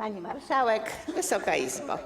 Pani Marszałek, Wysoka Izbo.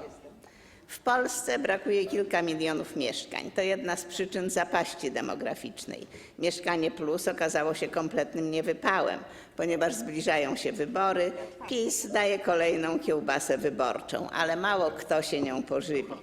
W Polsce brakuje kilka milionów mieszkań. To jedna z przyczyn zapaści demograficznej. Mieszkanie Plus okazało się kompletnym niewypałem, ponieważ zbliżają się wybory. PiS daje kolejną kiełbasę wyborczą, ale mało kto się nią pożywi.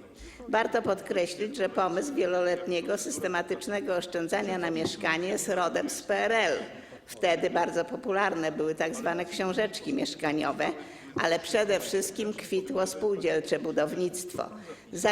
Warto podkreślić, że pomysł wieloletniego systematycznego oszczędzania na mieszkanie jest rodem z PRL. Wtedy bardzo popularne były tak zwane książeczki mieszkaniowe, ale przede wszystkim kwitło spółdzielcze budownictwo. Za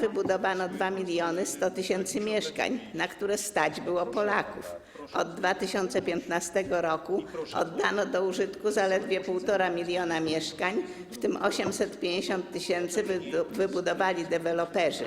wybudowano 2 miliony 100 tysięcy mieszkań, na które stać było Polaków. Od 2015 roku oddano do użytku zaledwie 1,5 miliona mieszkań, w tym 850 tysięcy wybudowali deweloperzy.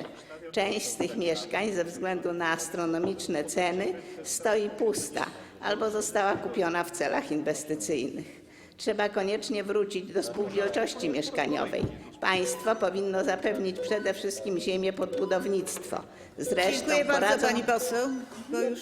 Część z tych mieszkań ze względu na astronomiczne ceny stoi pusta albo została kupiona w celach inwestycyjnych. Trzeba koniecznie wrócić do spółdzielczości mieszkaniowej. Państwo powinno zapewnić przede wszystkim ziemię pod budownictwo. Zresztą Dziękuję bardzo poradzą, pani poseł. Bo już,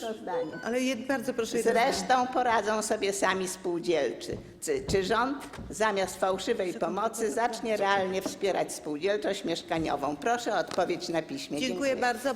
ale jed, bardzo proszę jedno. Zresztą poradzą sobie sami spółdzielczy. Czy, czy rząd zamiast fałszywej pomocy zacznie realnie wspierać spółdzielczość mieszkaniową? Proszę o odpowiedź na piśmie. Dziękuję bardzo.